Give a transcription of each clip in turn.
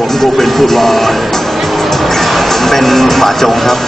ผมก็เป็นผู้ร้ายเป็นหมาจงครับ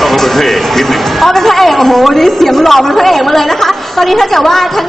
ต้องเป็นพระเอกนิดหนึ่งอ๋อเป็นพระเอก โอ้โห นี่เสียงหล่อเป็นพระเอกมาเลยนะคะ ตอนนี้ถ้าเกิดว่าทั้ง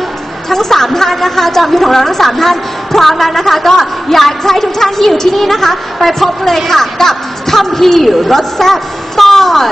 ทั้งสามท่านนะคะ จอมยุทธของเราทั้งสามท่านพร้อมแล้วนะคะ ก็อยากให้ทุกท่านที่อยู่ที่นี่นะคะ ไปพบกันเลยค่ะ กับคัมภีร์รถแซ่บตอน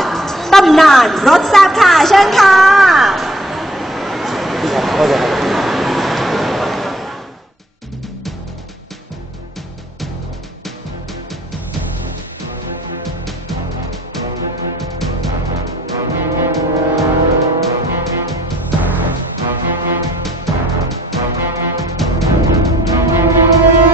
ตำนานรถแซ่บค่ะ เชิญค่ะ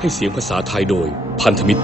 ให้เสียงภาษาไทยโดยพันธมิตร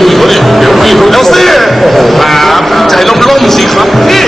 เออไม่พี่เขาดิเดี๋ยวพี่แล้วสิครับใจร่มๆสิครับพี่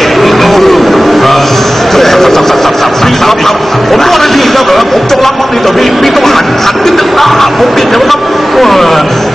สับสับสับสับสับพี่ครับครับผมนวดให้พี่ครับเหรอผมจงรักภักดีต่อพี่พี่ต้องหันหันนิดนึงอ่าผมปิดเดี๋ยวครับว่า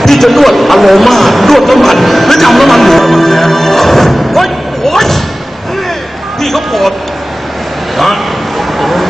พี่จะนวดอโรมานวดน้ำมันหรือจะเอาน้ำมันหมูโอ้ยโอ้ยพี่เขาโกรธฮะ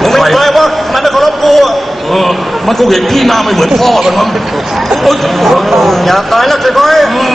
ผมไม่เคยว่ามันไม่เคารพกูอะเออมันคงเห็นพี่หน้าไม่เหมือนพ่อมันมั้งโอ้ยอยากตายแล้วใช่ไหม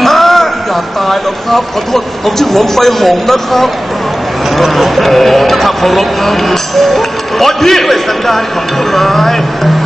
อ่าอยากตายแล้วครับ ขอโทษ ผมชื่อหวงไฟหงส์นะครับโอ้นะครับเคารพครับโอ้ยพี่ด้วยสันดานของผู้ร้าย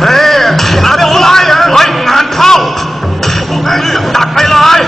เฮ้ยหาได้ผู้ร้ายเหรอเฮ้ยงานเข้าตัดไปเลย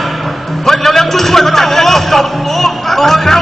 เฮ้ยเร็วๆช่วยช่วยๆเขาจัดเลยจบโอ้โหเร็ว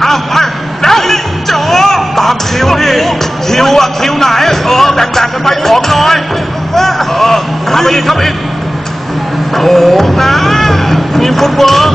เอาไปเร็วโจตามคิวดิคิวอะคิวไหนเออแบ่งๆกันไปของน้อยเออ เข้าไปอีกเข้าไปอีกโอ้นะมีฟุตบอล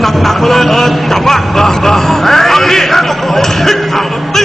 หนักหนักๆไปเลยเออจับว่าเอาพี่เอาตี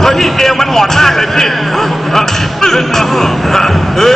เฮ้ยนี่เอวมันอ่อนมากเลยพี่เฮ้ย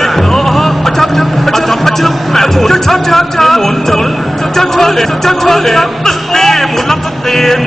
อาจารย์อาจารย์อาจารย์แหมหมุนชัดชัดชัดหมุนหมุนชัดชัดชัดชัดนี่หมุนรับสตีน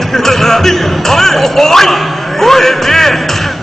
เฮ้ยโอ้ยเฮ้ยพี่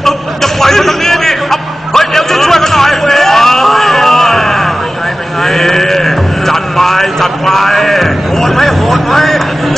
อย่าปล่อยมันตรงนี้ดิครับเฮ้ยเดี๋ช่วยกันหน่อยเว้ยจัดไปจัดไปโหดไหมโหดไหม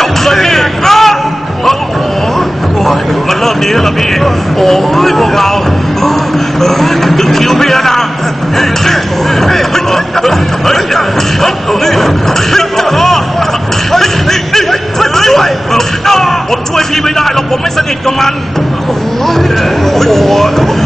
จบเลยพี่โอ้โหโอ้ยมันเริ่มดีแล้วพี่โอ้ยพวกเราถึงคิวพี่แล้วนะเฮ้ยเนี้ผมช่วยพี่ไม่ได้หรอกผมไม่สนิทกับมัน 我我。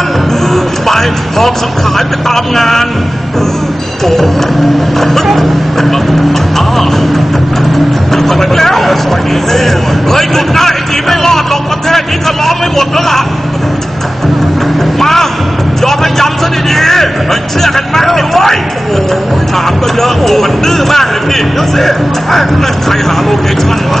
ใครหาโลเคชั่นวะ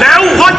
แล้วเฮ้ย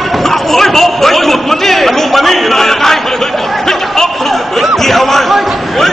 โอ้ยบอกเฮ้ยหยุดมานี่ลูกมานี่เลยยังไงเฮ้ยเฮ้ยเฮ้ยเอาเฮ้ยเกี่ยวมาเฮ้ยเฮ้ย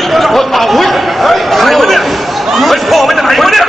เอาเฮ้ยใครวะเนี่ยเฮ้ยพ่อมาจากไหนวะเนี่ย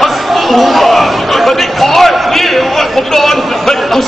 โอ้โหเฮ้ยนี่พอนี่ผมโดนเฮ้ยเอา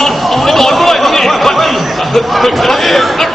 โดนด้วยนี่เฮ้ย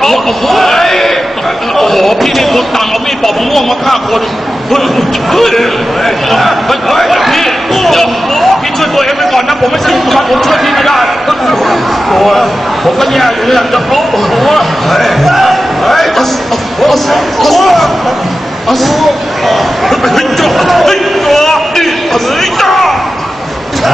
โอ้โหโอ้โหพี่นี่คุณต่างเอามีดปอกมะม่วงมาฆ่าคนเฮ้ย ผมก็แย่อยู่เนี่ยจะรู้ตัวเฮ้ยเฮ้ยโอาโหโอ้โหโอ้โหโอ้โหเฮ้ยจ้าเฮ้ยจ้าดิเฮ้ยจ้า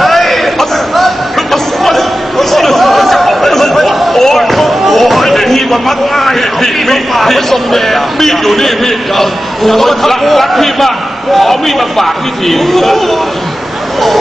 เฮ้ยโอ้โหโอ้โหโอ้โหไอ้นี่มันมัดง่ายพี่พี่พี่สมเด็จมีดอยู่นี่พี่เราเรารักพี่มากขอมีดมาฝากพี่ที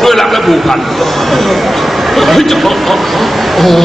ด้วยรักและผูกพันเฮ้ยจะต้อง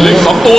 เล็กสองตัว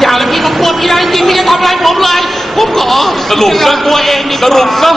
อย่าเลยพี่ผมกลัวพี่ได้จริงพี่จะทำอะไรผมเลยผมขอสรุปนะตัวเองนี่สรุปนะ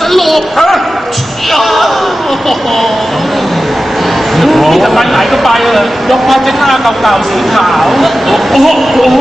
สรุปฮะพี่จะไปไหนก็ไปเลยยกมาเป็นหน้าเก่าๆสีขาว โอ้โหโอ้โห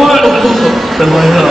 เป็นไรอะ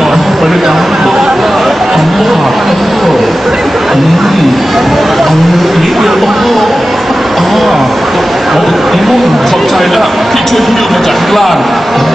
นอนไปด้วยกัน ขอบใจนะที่ช่วยพี่มาจากข้างล่าง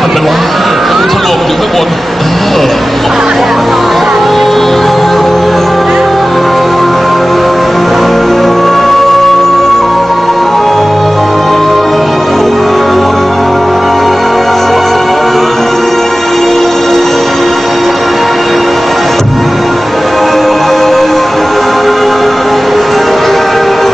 อะไรวะประตูถล่มถึงข้างบนเออ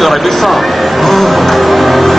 และท่านน่ะชื่ออะไรไม่ทราบ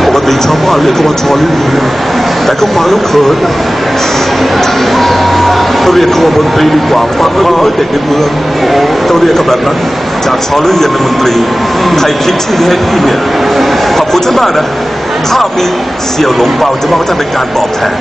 ปกติชาวบ้านเรียกกันว่าชอลี่แต่ก็ฟังแล้วเขินเรียกเขาว่ามนตรีดีกว่าฟังแล้วเหมือนเด็กในเมืองต้องเรียกกันแบบนั้น จากชอลื่นเย็นเป็นมนตรีใครคิดชื่อนี้ให้พี่เนี่ยขอบคุณท่านมากนะถ้ามีเสี่ยวหลงเปาจะมอบให้ท่านเป็นการตอบแทน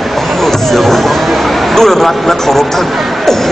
เสียงของเขาด้วยรักและเคารพท่าน โอ้โห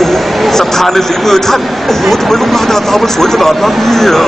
ศรัทธาในฝีมือท่าน โอ้โหทำไมลูกหน้าหน้าตามันสวยขนาดนั้นเนี่ย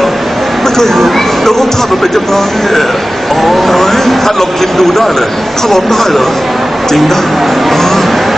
ไม่เคยเห็นแล้วรสชาติมันเป็นยังไงอ๋อท่านลองกินดูได้เลยขลอนได้เหรอ จริงนะอ่า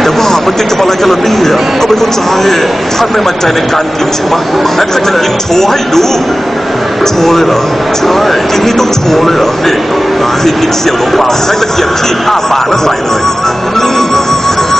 แต่ว่ามันกินกับอะไรกันล่ะเนี่ยก็ไม่เข้าใจท่านไม่มั่นใจในการกินใช่ไหมงั้นข้าจะกินโชว์ให้ดู โชว์เลยเหรอ ใช่ กินนี่ต้องโชว์เลยเหรอนี่ที่กินเสี่ยวหลงเปาใช้ตะเกียบขีดอ้าปากแล้วใส่เลยอืม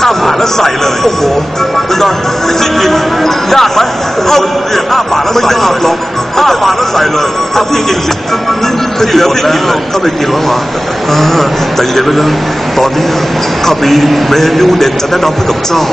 อ้าปากแล้วใส่เลย โอ้โหเป็นไงวิธีกินยากไหมเอาเนี่ยอ้าปากแล้วไม่ใส่ยากหรอก อ้าปากแล้วใส่เลยเอาพี่กินสิไม่เหลือพี่กินเลยก็ไม่กินแล้ววะอ่าแต่เย็นๆไว้นะตอนนี้ข้ามีเมนูเด็ดจะแนะนำให้กับเจ้า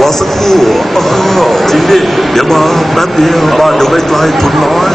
รอสักครู่อ้าวจริงดิเดี๋ยวมาแป๊บเดียวบ้านอยู่ไม่ไกลทุนน้อย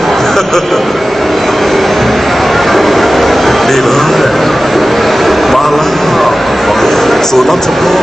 นี่เลยมาแล้วส่วนรับเฉพาะ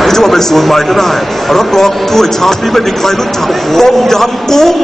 ไม่ใช่ว่าเป็นส่วนใหม่ก็ได้รับรองถ้วยชามนี้ไม่มีใครรู้จักต้มยำกุ้ง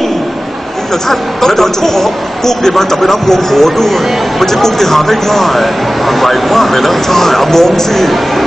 แต่ท่านต้องและโดยเฉพาะกุ้งที่มาจากแม่น้ำพวงโขด้วยไม่ใช่กุ้งที่หาได้ง่ายอะไรมากเลยนะใช่เอามองสิ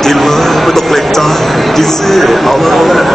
กินเลยไม่ต้องเกรงใจกินสิเอาเลยเอาเลย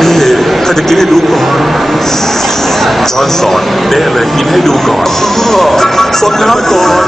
นี่ข้าจะกินให้ดูก่อนช้อนสอนเด้เลยกินให้ดูก่อนอ้อสดน้ำก่อน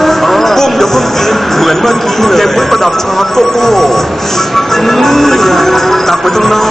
กุ้งอย่าเพิ่งกินเหมือนเมื่อกี้เลยเก็บไว้ประดับชามโกโก้อืมตักไปตรงน้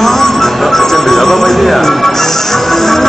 ำจะเหลือบ้างไหมเนี่ย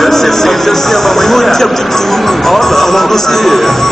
เหลือเศษเศษเสี้ยวเสียวบ้างไหมโอ้ยเนี่ยเทียมจริงๆอ๋อเหรอลองดูสิ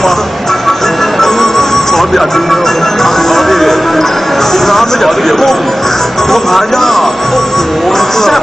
มาช้อนไปอันหนึงเอาดิกินน้ำไม่อยากกินกุ้งต้องหายากโอ้โหแซ่บ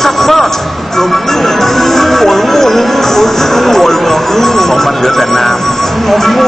แซ่บมากโอ้ยโอ้ยโอ้ยโอ้ยว่ะของมันเหลือแต่น้ำ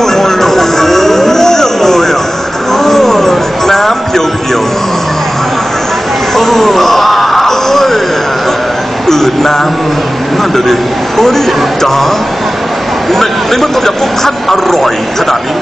ในในเมื่อต้มยำกุ้งท่านอร่อยขนาดนี้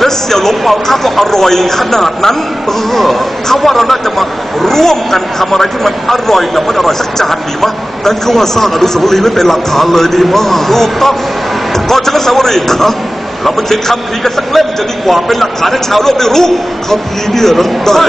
และเสี่ยวหลงเปาข้าก็อร่อยขนาดนั้น เออถ้าว่าเราน่าจะมาร่วมกันทำอะไรที่มันอร่อยกับมันอร่อยสักจานดีวะงั้นเขาว่าสร้างอนุสาวรีย์ไว้เป็นหลักฐานเลยดีมากถูกต้องก่อนจะกสาวรีย์ฮะเราไปเขียนคำพีร์กันสักเล่มจะดีกว่าเป็นหลักฐานให้ชาวโลกได้รู้คำพีร์เนี่ยนะได้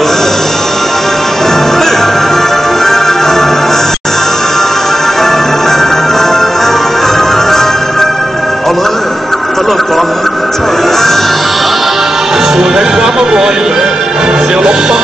ร่อเลยเสี่ยวลงเปา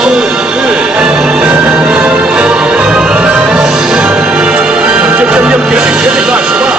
เยี่ยมเยี่ยมเยี่ยมเยี่ยมได้สิว่า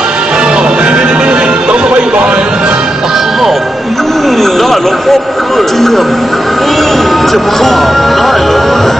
ต้องไปบ่อยอ้าวได้หลงพ่อเยี่ยมเจ็บข้อได้เลย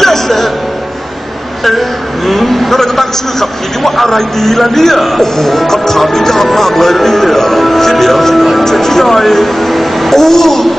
เยสเอ๊แล้วเราจะตั้งชื่อขับขี่นี้ว่าอะไรดีล่ะเนี่ย โอ้โหคำถามนี้ยากมากเลยเนี่ย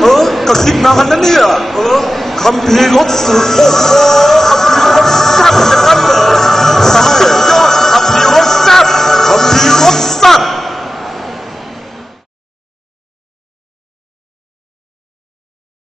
เออกระซิดมากันนะเนี่ยเออคำพีรถสืบโอ้